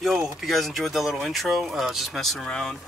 Yo, hope you guys enjoyed that little intro. Uh, just messing around.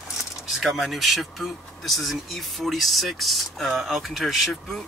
Just got my new shift boot. This is an E46 uh, Alcantara shift boot.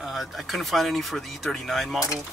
Uh, I couldn't find any for the E39 model.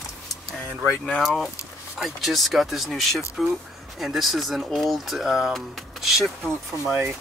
And right now, I just got this new shift boot. And this is an old um, shift boot from my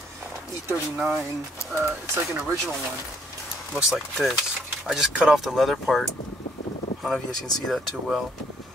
E39. Uh, it's like an original one. Looks like this. I just cut off the leather part. I don't know if you guys can see that too well.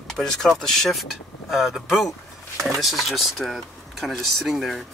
But I just cut off the shift, uh, the boot, and this is just uh, kind of just sitting there.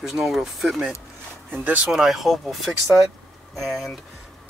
There's no real fitment. And this one I hope will fix that. And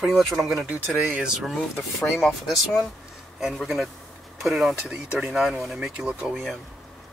pretty much what I'm going to do today is remove the frame off of this one, and we're going to put it onto the E39 one and make it look OEM.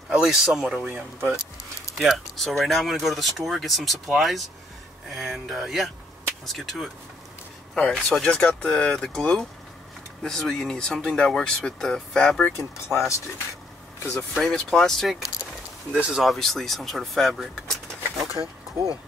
At least somewhat OEM. But yeah, so right now I'm going to go to the store, get some supplies, and uh, yeah, let's get to it. Alright, so I just got the, the glue. This is what you need, something that works with the fabric and plastic. Because the frame is plastic, and this is obviously some sort of fabric. Okay, cool.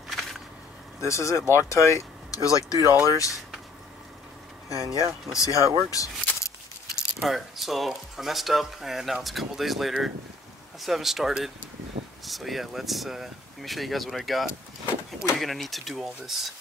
This is it, Loctite. It was like $3. And yeah, let's see how it works. Alright, so I messed up, and now it's a couple days later. I still haven't started. So yeah, let's, uh, let me show you guys what I got. What you're gonna need to do all this.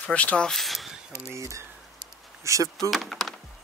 First off, you'll need your shift boot.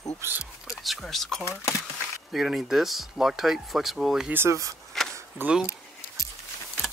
Oops, I scratched the car. You're gonna need this Loctite flexible adhesive glue.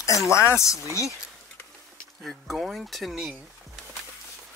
And lastly, you're going to need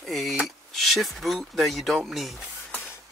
a shift boot that you don't need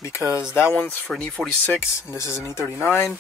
because that one's for an E46 and this is an E39.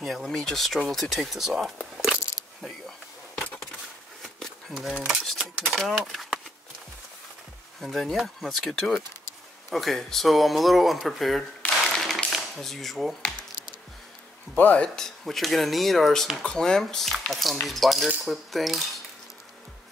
Yeah, let me just struggle to take this off. There you go. And then just take this out. And then yeah, let's get to it. Okay, so I'm a little unprepared as usual. But what you're gonna need are some clamps. I found these binder clip things.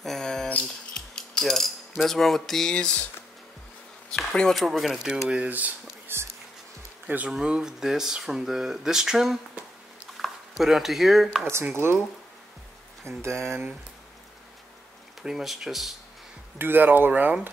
And yeah, mess around with these. So pretty much what we're gonna do is is remove this from the this trim, put it onto here, add some glue, and then pretty much just do that all around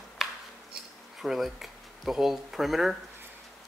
for like the whole perimeter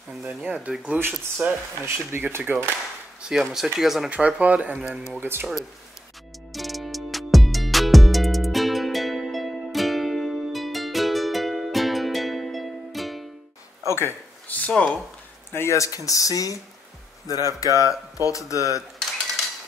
and then yeah the glue should set and it should be good to go so yeah I'm gonna set you guys on a tripod and then we'll get started. Okay so now you guys can see that I've got both of the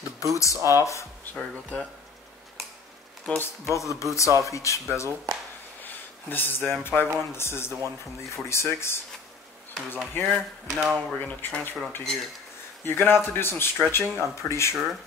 the boots off. Sorry about that. Both both of the boots off each bezel. This is the M5 one, this is the one from the E46. It was on here, now we're gonna transfer it onto here. You're gonna have to do some stretching, I'm pretty sure.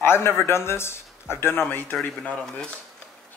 I've never done this. I've done it on my E30, but not on this. So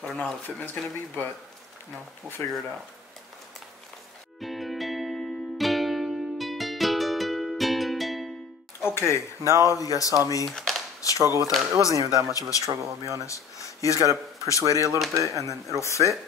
I don't know how the fitment's gonna be, but you know, we'll figure it out. Okay, now you guys saw me struggle with that. It wasn't even that much of a struggle, I'll be honest. You just gotta persuade it a little bit, and then it'll fit.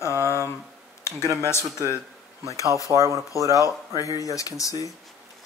Um, I'm gonna mess with the like how far I want to pull it out right here you guys can see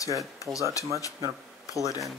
see how it pulls out too much I'm gonna pull it in.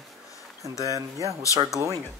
And then yeah we'll start gluing it.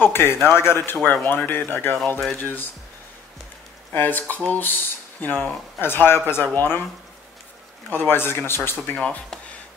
Okay now I got it to where I wanted it. I got all the edges as close you know as high up as I want them otherwise it's gonna start slipping off.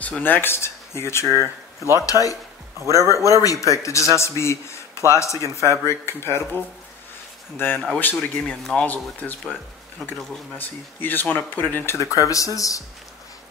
So next you get your, your Loctite, whatever whatever you picked. It just has to be plastic and fabric compatible. And then I wish they would have gave me a nozzle with this, but it'll get a little messy. You just want to put it into the crevices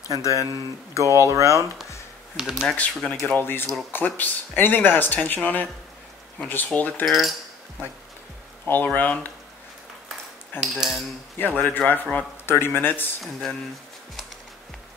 and then go all around. And then next we're gonna get all these little clips. Anything that has tension on it, I'm gonna just hold it there, like all around. And then yeah, let it dry for about 30 minutes and then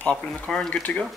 pop it in the car and good to go.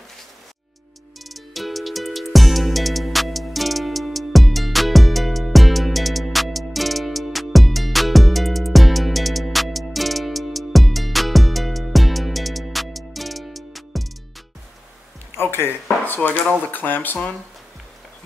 Okay, so I got all the clamps on,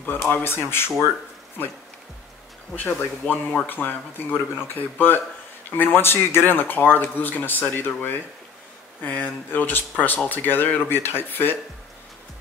but obviously I'm short. Like, I wish I had like one more clamp. I think it would have been okay. But, I mean, once you get it in the car, the glue's gonna set either way. And it'll just press all together. It'll be a tight fit.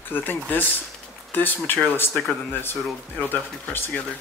Because I think this this material is thicker than this, so it'll, it'll definitely press together.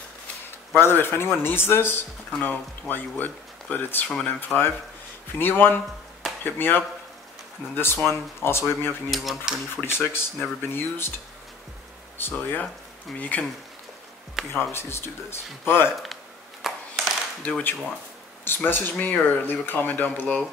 By the way, if anyone needs this, I don't know why you would, but it's from an M5. If you need one, hit me up. And then this one, also hit me up if you need one for an E46, never been used. So yeah, I mean you can, you can obviously just do this. But, do what you want. Just message me or leave a comment down below,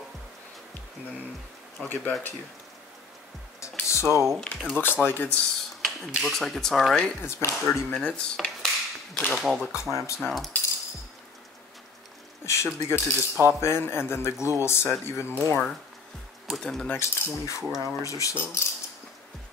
and then I'll get back to you. So, it looks like it's it looks like it's alright. It's been 30 minutes. Take off all the clamps now. It should be good to just pop in and then the glue will set even more within the next 24 hours or so.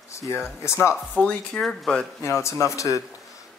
So yeah, it's not fully cured, but you know, it's enough to,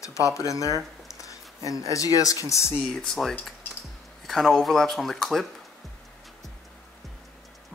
to pop it in there. And as you guys can see, it's like, it kind of overlaps on the clip.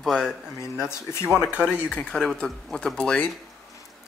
But I mean, that's if you want to cut it, you can cut it with the with the blade.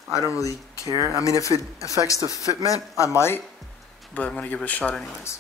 I don't really care. I mean, if it affects the fitment, I might, but I'm gonna give it a shot anyways.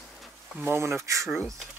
A moment of truth.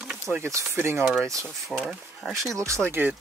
Looks like it's fitting all right so far. Actually, looks like it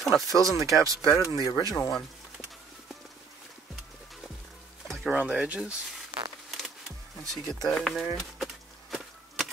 kind of fills in the gaps better than the original one. Like around the edges. Once you get that in there,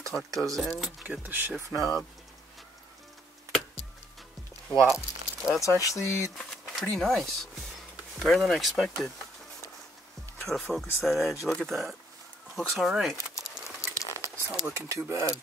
tuck those in, get the shift knob. Wow, that's actually pretty nice. Better than I expected. Try to focus that edge. Look at that. Looks alright. It's not looking too bad.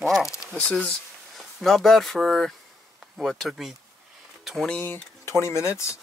Wow, this is not bad for what took me 20, 20 minutes.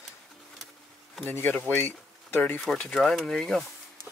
And then you gotta wait 30 for it to dry, and there you go.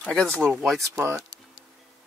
I got this little white spot.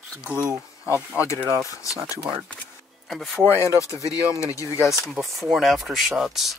It's glue. I'll, I'll get it off. It's not too hard. And before I end off the video, I'm to give you guys some before and after shots.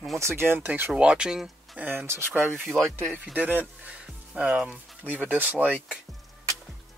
And once again, thanks for watching, and subscribe if you liked it. If you didn't, um, leave a dislike.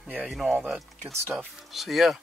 Yeah, you know all that good stuff. So yeah,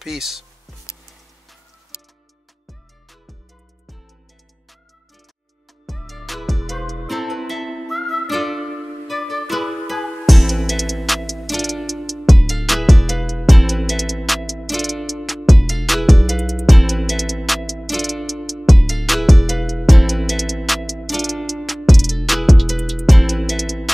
peace.